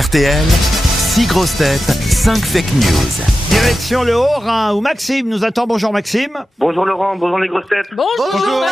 RTL, 6 grosses têtes, 5 fake news. Direction le Haut-Rhin où Maxime nous attend. Bonjour Maxime. Bonjour Laurent, bonjour les grosses têtes. Bonjour,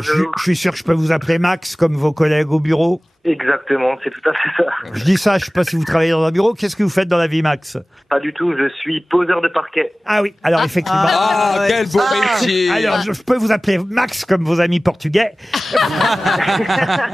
Je, je suis sûr que je peux vous appeler Max comme vos collègues au bureau. Exactement, c'est tout à fait ça. Je dis ça, je sais pas si vous travaillez dans un bureau. Qu'est-ce que vous faites dans la vie, Max? Pas du tout, je suis poseur de parquet. Ah oui, alors effectivement. Ah, quel beau métier Alors, je, je peux vous appeler Max comme vos amis portugais.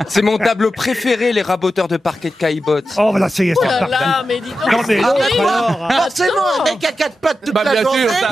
C'est mon tableau préféré, les raboteurs de parquet de Caillebotte. Oh, là, c'est Oh là là, mais dis donc. Non, Ah, alors, hein. Forcément, avec un quatre pattes toute Bah, la bien journée. sûr, ça.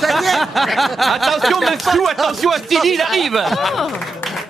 Ça y est, Attention, monsieur, attention à Stevie, il arrive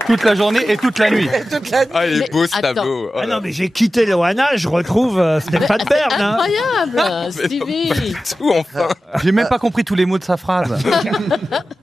Toute la journée et toute la nuit. toute la nuit. Ah, il est beau ce tableau. Oh Ah non, mais j'ai quitté Loana, je retrouve euh, Stéphane Bern. hein. Incroyable, Stevie. Tout enfin. J'ai même pas compris tous les mots de sa phrase.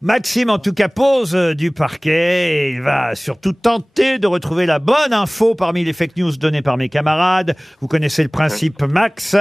Maxime, en tout cas, pose euh, du parquet et il va surtout tenter de retrouver la bonne info parmi les fake news données par mes camarades. Vous connaissez le principe, Max.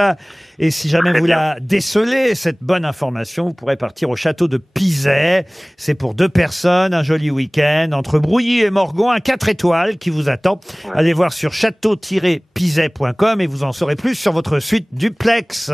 Et si jamais vous la décelez, cette bonne information, vous pourrez partir au château de Pizet. C'est pour deux personnes, un joli week-end entre Brouilly et Morgon, un 4 étoiles qui vous attend. Allez voir sur château-pizet.com et vous en saurez plus sur votre suite duplex,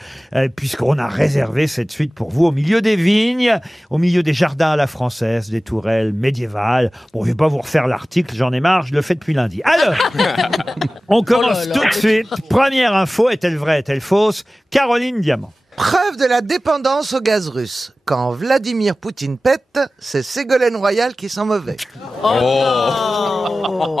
euh, puisqu'on a réservé cette suite pour vous au milieu des vignes, au milieu des jardins à la française, des tourelles médiévales. Bon, je vais pas vous refaire l'article, j'en ai marre, je le fais depuis lundi. Alors, on commence là. tout de suite. Première info, est-elle vraie, est-elle fausse? Caroline Diamant. Preuve de la dépendance au gaz russe. Quand Vladimir Poutine pète, c'est Ségolène Royal qui sent mauvais. Oh,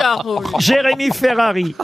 Caroline. Jérémy Ferrari.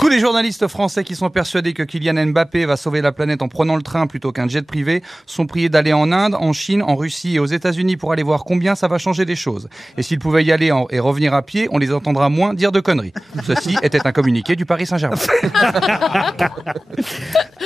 Tous les journalistes français qui sont persuadés que Kylian Mbappé va sauver la planète en prenant le train plutôt qu'un jet privé sont priés d'aller en Inde, en Chine, en Russie et aux États-Unis pour aller voir combien ça va changer les choses. Et s'ils pouvaient y aller en- et revenir à pied, on les entendra moins dire de conneries. Ceci était un communiqué du Paris Saint-Germain.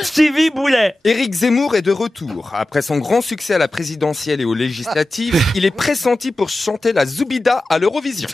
Stevie Boulet. Éric Zemmour est de retour. Après son grand succès à la présidentielle et aux législatives, il est pressenti pour chanter la Zoubida à l'Eurovision.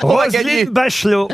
Roselyne Bachelot.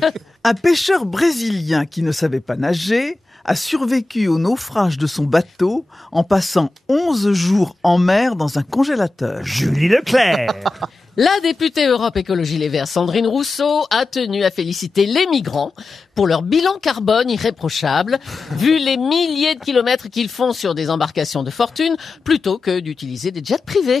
Un pêcheur brésilien qui ne savait pas nager a survécu au naufrage de son bateau en passant 11 jours en mer dans un congélateur. Julie Leclerc. La députée Europe Écologie Les Verts, Sandrine Rousseau, a tenu à féliciter les migrants pour leur bilan carbone irréprochable, vu les milliers de kilomètres qu'ils font sur des embarcations de fortune, plutôt que d'utiliser des jets privés.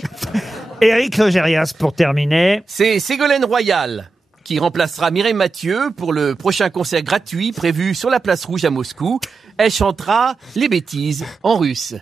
Éric Logérias pour terminer. C'est Ségolène Royal qui remplacera Mireille Mathieu pour le prochain concert gratuit prévu sur la place rouge à Moscou Elle chantera les bêtises en russe.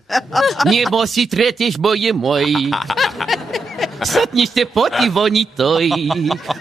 Небо si третишь boye moi. Сотнишься пот его не той.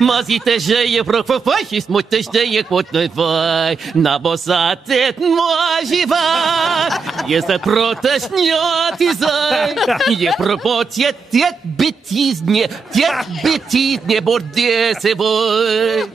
Мазите же je профофащис, мой je котной вай. На босатет мой живот. Если протошнет и зай. Не пропотет тет бêtise, не тет бêtise, не борде свой.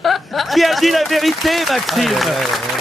Qui a dit la vérité, Maxime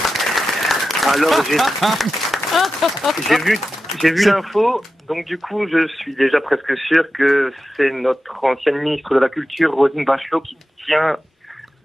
Alors j'ai j'ai vu j'ai vu l'info, donc du coup je suis déjà presque sûr que c'est notre ancienne ministre de la Culture, Rosine Bachelot, qui tient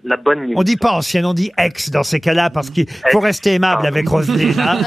la bonne news. On dit pas ancienne, on dit ex dans ces cas-là parce qu'il faut rester aimable avec Roselyne. hein.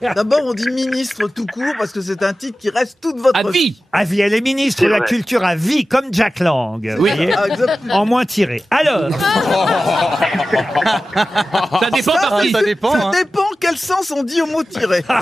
D'abord, on dit ministre tout court parce que c'est un titre qui reste toute votre À vie. À vie, elle est ministre de la vrai. Culture à vie, comme Jack Lang. vous Oui. voyez Ah, exactement. en moins tiré. Alors, Ça dépend Ça, par qui. Ça dépend. ça hein. dépend quel sens on dit au mot tiré.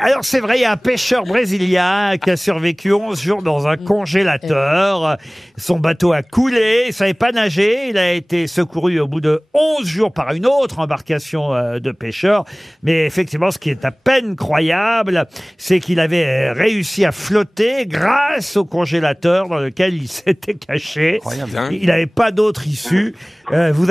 alors, c'est vrai, il y a un pêcheur brésilien qui a survécu 11 jours dans un congélateur. Son bateau a coulé, il savait pas nager. Il a été secouru au bout de 11 jours par une autre embarcation euh, de pêcheurs. Mais effectivement, ce qui est à peine croyable, c'est qu'il avait euh, réussi à flotter grâce au congélateur dans lequel il s'était caché. Hein Il n'avait pas d'autre issue. Euh, vous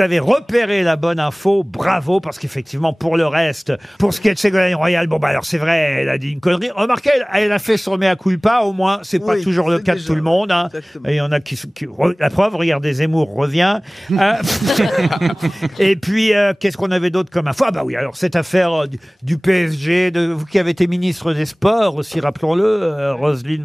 avez repéré la bonne info, bravo, parce qu'effectivement, pour le reste, pour ce qui est de Ségolène Royal, bon, bah alors c'est vrai, elle a dit une connerie. Remarquez, elle, elle a fait son mea culpa, au moins, c'est pas Oui, toujours le c'est cas de déjà- tout le monde. hein. Exactement. Et il y en a qui, qui- re- la preuve, regardez, Zemmour revient. Euh, et puis, euh, qu'est-ce qu'on avait d'autre comme info? Ah bah oui, alors cette affaire euh, du, du PSG, de vous qui avez été ministre des Sports aussi, rappelons-le, euh, Roselyne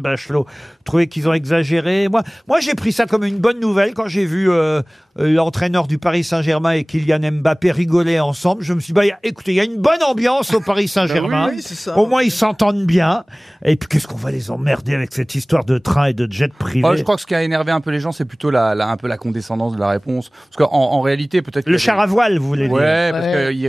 Bachelot, trouvez qu'ils ont exagéré Moi, moi j'ai pris ça comme une bonne nouvelle quand j'ai vu euh, euh, l'entraîneur du Paris Saint-Germain et Kylian Mbappé rigoler ensemble. Je me suis dit, bah, y a- écoutez, il y a une bonne ambiance au Paris Saint-Germain. oui, oui, c'est ça. Au moins, ils s'entendent bien. Et puis, qu'est-ce qu'on va les emmerder avec cette histoire de train et de jet privé Ouais, je crois que ce qui a énervé un peu les gens, c'est plutôt la, la- un peu la condescendance de la réponse. Parce qu'en en réalité, peut-être. Le char à voile, vous voulez dire Ouais, parce Ouais. qu'il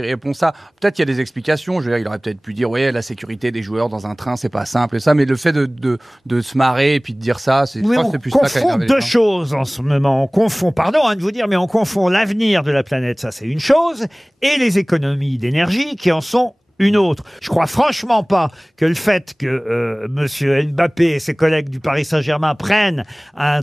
répond ça. Peut-être qu'il y a des explications. Je veux dire, il aurait peut-être pu dire, ouais, la sécurité des joueurs dans un train, c'est pas simple et ça. Mais le fait de, de, de se marrer et puis de dire ça, c'est je Oui, crois que on c'est plus ça qui a confond énervé les deux gens. choses en ce moment. On confond, pardon hein, de vous dire, mais on confond l'avenir de la planète, ça c'est une chose, et les économies d'énergie qui en sont une autre. Je crois franchement pas que le fait que euh, Monsieur Mbappé et ses collègues du Paris Saint-Germain prennent un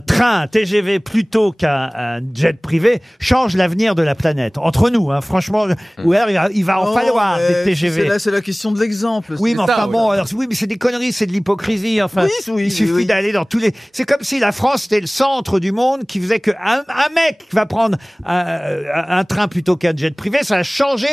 train, un TGV plutôt qu'un un jet privé change l'avenir de la planète. Entre nous, hein, franchement, ou alors il va, il va en Non, falloir mais des c'est TGV. la- C'est la question de l'exemple. Oui, c'est mais ça, enfin bon, alors, oui, mais c'est des conneries, c'est de l'hypocrisie. Enfin, Oui, oui, il suffit oui. d'aller dans tous les. C'est comme si la France était le centre du monde, qui faisait que un, un mec va prendre un, un- un train plutôt qu'un jet privé, ça a changé.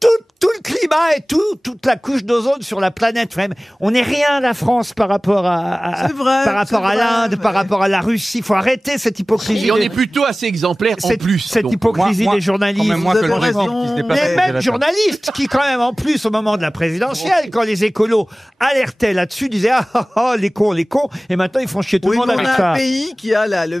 Tout, tout le climat et tout, toute la couche d'ozone sur la planète. Même. On n'est rien, la France, par rapport à, à- C'est vrai, par rapport c'est à vrai, l'Inde, par rapport à la Russie. Il faut arrêter cette hypocrisie. Et on des- est plutôt assez exemplaire en cette, plus. cette Donc, hypocrisie moins- des journalistes. Quand même moins Vous que le avez Brésil raison. qui se déplace Les avec mêmes journalistes qui, quand même, en plus, au moment de la présidentielle, quand les écolos alertaient là-dessus, disaient ah, ah, ah, les cons, les cons, et maintenant ils font chier tout Oui, le monde mais on a ça. un pays qui a la- le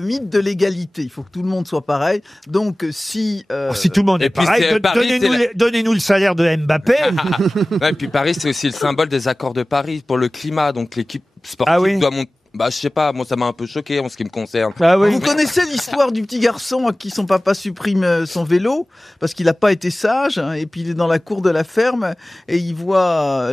mythe de l'égalité. Il faut que tout le monde soit pareil. Donc, si. euh, Oh, Si tout le monde Et est puis, pareil, c'est don- Paris, donnez-nous la- les- donnez-nous le salaire de Mbappé. Ouais, et puis Paris, c'est aussi le symbole des accords de Paris pour le climat. Donc l'équipe sportive Ah oui doit monter. Bah, je sais pas, moi ça m'a un peu choqué en ce qui me concerne. Ah oui. Vous connaissez l'histoire du petit garçon à qui son papa supprime euh, son vélo parce qu'il n'a pas été sage hein, et puis il est dans la cour de la ferme et il voit euh,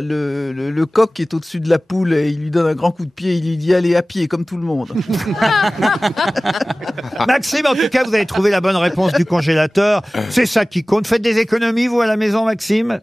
le, le, le coq qui est au-dessus de la poule et il lui donne un grand coup de pied il lui dit allez à pied comme tout le monde. Maxime, en tout cas, vous avez trouvé la bonne réponse du congélateur. C'est ça qui compte. Faites des économies, vous, à la maison, Maxime?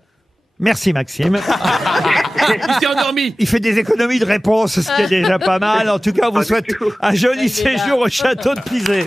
Merci, Maxime. Il s'est endormi. Il fait des économies de réponse, ce qui est déjà pas mal. En tout cas, on vous souhaite un joli séjour au château de Pizé.